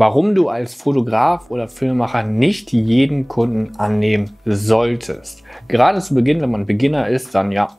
warum du als Fotograf oder Filmemacher nicht jeden Kunden annehmen solltest. Gerade zu Beginn, wenn man Beginner ist, dann ja,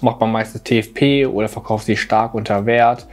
macht man meistens TFP oder verkauft sich stark unter Wert.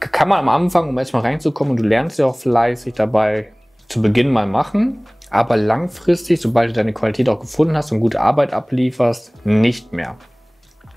Kann man am Anfang, um erstmal reinzukommen, und du lernst ja auch fleißig dabei, zu Beginn mal machen, aber langfristig, sobald du deine Qualität auch gefunden hast und gute Arbeit ablieferst, nicht mehr.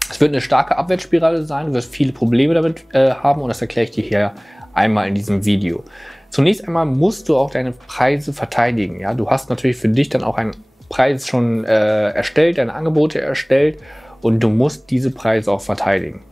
Es wird eine starke Abwärtsspirale sein, du wirst viele Probleme damit äh, haben und das erkläre ich dir hier einmal in diesem Video. Zunächst einmal musst du auch deine Preise verteidigen. Ja? Du hast natürlich für dich dann auch einen Preis schon äh, erstellt, deine Angebote erstellt und du musst diese Preise auch verteidigen.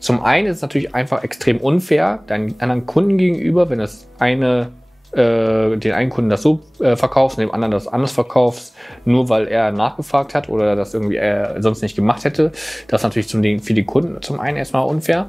Zum einen ist es natürlich einfach extrem unfair deinen anderen Kunden gegenüber, wenn das eine äh, den einen Kunden das so äh, verkaufst und dem anderen das anders verkaufst, nur weil er nachgefragt hat oder das irgendwie er sonst nicht gemacht hätte. Das ist natürlich zum, für die Kunden zum einen erstmal unfair.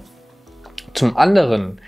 Zum anderen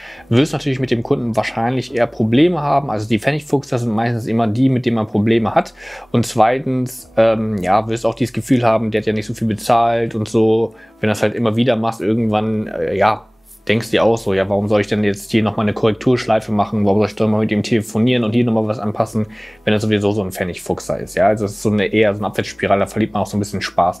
wirst du natürlich mit dem Kunden wahrscheinlich eher Probleme haben. Also die Pfennigfuchs, das sind meistens immer die, mit denen man Probleme hat. Und zweitens, ähm, ja, wirst du auch dieses Gefühl haben, der hat ja nicht so viel bezahlt und so. Wenn das halt immer wieder machst, irgendwann, äh, ja, denkst dir auch so, ja, warum soll ich denn jetzt hier nochmal eine Korrekturschleife machen? Warum soll ich doch mal mit ihm telefonieren und hier nochmal was anpassen, wenn er sowieso so ein Pfennigfuchser ist? Ja, also es ist so eine eher so eine Abwärtsspirale, da verliert man auch so ein bisschen Spaß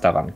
daran.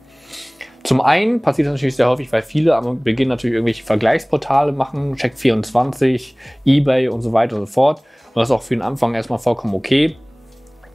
Zum einen passiert das natürlich sehr häufig, weil viele am Beginn natürlich irgendwelche Vergleichsportale machen, Check24, Ebay und so weiter und so fort. Und das ist auch für den Anfang erstmal vollkommen okay.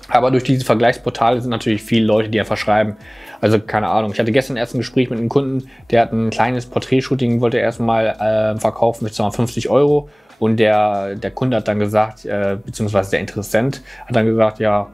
Aber durch diese Vergleichsportale sind natürlich viele Leute, die einfach schreiben, also keine Ahnung. Ich hatte gestern erst ein Gespräch mit einem Kunden, der hat ein kleines Porträtshooting, wollte erstmal äh, verkaufen für 250 Euro. Und der, der Kunde hat dann gesagt, äh, beziehungsweise der Interessent hat dann gesagt, ja,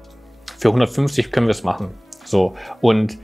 für 150 können wir es machen. So. Und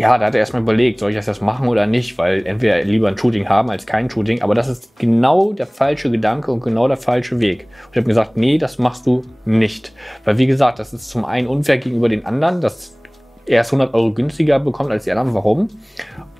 ja, da hat er erstmal überlegt, soll ich das jetzt machen oder nicht, weil entweder lieber ein Shooting haben als kein Shooting, aber das ist genau der falsche Gedanke und genau der falsche Weg. Und ich habe gesagt, nee, das machst du nicht. Weil wie gesagt, das ist zum einen unfair gegenüber den anderen, dass erst 100 Euro günstiger bekommt als die anderen. Warum?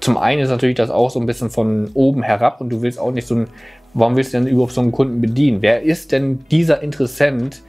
Zum einen ist natürlich das auch so ein bisschen von oben herab und du willst auch nicht so ein, warum willst du denn überhaupt so einen Kunden bedienen? Wer ist denn dieser Interessent,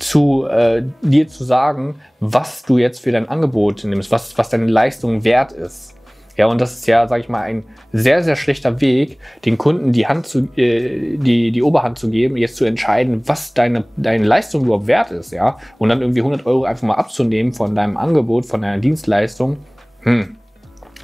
zu äh, dir zu sagen, was du jetzt für dein Angebot nimmst, was, was deine Leistung wert ist? Ja, und das ist ja, sage ich mal, ein sehr, sehr schlechter Weg, den Kunden die Hand zu, äh, die, die Oberhand zu geben, jetzt zu entscheiden, was deine, deine Leistung überhaupt wert ist, ja. Und dann irgendwie 100 Euro einfach mal abzunehmen von deinem Angebot, von deiner Dienstleistung. Hm.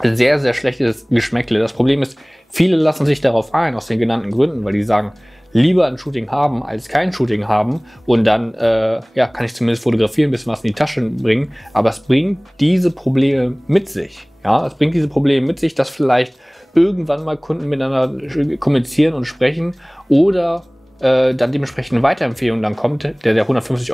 Sehr, sehr schlechtes Geschmäckle. Das Problem ist, viele lassen sich darauf ein, aus den genannten Gründen, weil die sagen, lieber ein Shooting haben als kein Shooting haben und dann äh, ja, kann ich zumindest fotografieren, ein bisschen was in die Tasche bringen. Aber es bringt diese Probleme mit sich. Ja, es bringt diese Probleme mit sich, dass vielleicht irgendwann mal Kunden miteinander kommunizieren und sprechen oder äh, dann dementsprechend eine Weiterempfehlung dann kommt, der der 150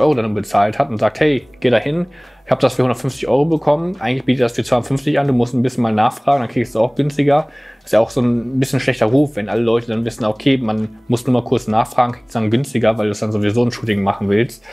Euro dann bezahlt hat und sagt, hey, geh da hin, ich habe das für 150 Euro bekommen, eigentlich bietet das für 250 an, du musst ein bisschen mal nachfragen, dann kriegst du auch günstiger. ist ja auch so ein bisschen schlechter Ruf, wenn alle Leute dann wissen, okay, man muss nur mal kurz nachfragen, kriegst dann günstiger, weil du dann sowieso ein Shooting machen willst.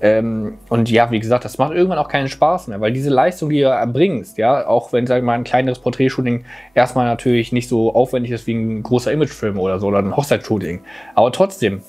Ähm, und ja, wie gesagt, das macht irgendwann auch keinen Spaß mehr, weil diese Leistung, die du erbringst, ja, auch wenn, sag ich mal, ein kleineres Porträtshooting erstmal natürlich nicht so aufwendig ist wie ein großer Imagefilm oder so oder ein Hochzeitsshooting, aber trotzdem,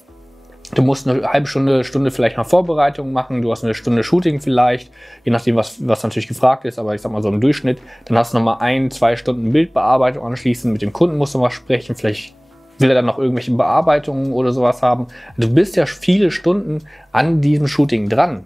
Du musst eine halbe Stunde, Stunde vielleicht noch Vorbereitung machen, du hast eine Stunde Shooting vielleicht, je nachdem, was, was natürlich gefragt ist, aber ich sag mal so im Durchschnitt. Dann hast du nochmal ein, zwei Stunden Bildbearbeitung anschließend, mit dem Kunden musst du mal sprechen, vielleicht will er dann noch irgendwelche Bearbeitungen oder sowas haben. Du bist ja viele Stunden an diesem Shooting dran.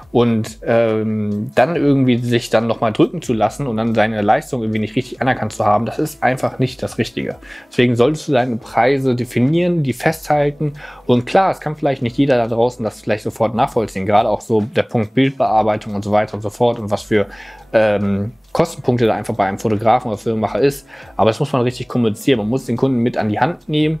Und ähm, dann irgendwie sich dann nochmal drücken zu lassen und dann seine Leistung irgendwie nicht richtig anerkannt zu haben, das ist einfach nicht das Richtige. Deswegen solltest du deine Preise definieren, die festhalten. Und klar, es kann vielleicht nicht jeder da draußen das vielleicht sofort nachvollziehen. Gerade auch so der Punkt Bildbearbeitung und so weiter und so fort und was für ähm, Kostenpunkte da einfach bei einem Fotografen oder Filmemacher ist. Aber das muss man richtig kommunizieren. Man muss den Kunden mit an die Hand nehmen,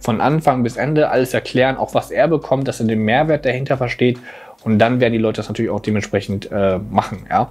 von Anfang bis Ende alles erklären, auch was er bekommt, dass er den Mehrwert dahinter versteht und dann werden die Leute das natürlich auch dementsprechend äh, machen. Ja.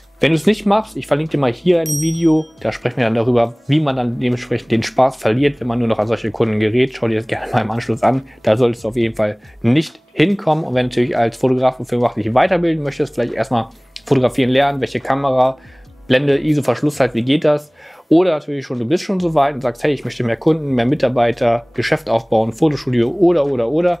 Wenn du es nicht machst, ich verlinke dir mal hier ein Video, da sprechen wir dann darüber, wie man dann dementsprechend den Spaß verliert, wenn man nur noch an solche Kunden gerät. Schau dir das gerne mal im Anschluss an. Da solltest du auf jeden Fall nicht hinkommen. Und wenn du natürlich als Fotograf und Filmemacher dich weiterbilden möchtest, vielleicht erstmal fotografieren lernen, welche Kamera, Blende, ISO, Verschlusszeit, wie geht das? Oder natürlich schon, du bist schon so weit und sagst, hey, ich möchte mehr Kunden, mehr Mitarbeiter, Geschäft aufbauen, Fotostudio oder, oder, oder.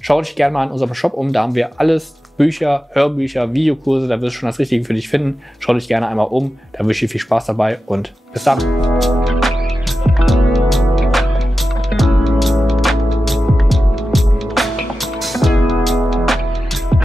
Schau dich gerne mal in unserem Shop um, da haben wir alles, Bücher, Hörbücher, Videokurse, da wirst du schon das Richtige für dich finden. Schau dich gerne einmal um, da wünsche ich dir viel Spaß dabei und bis dann.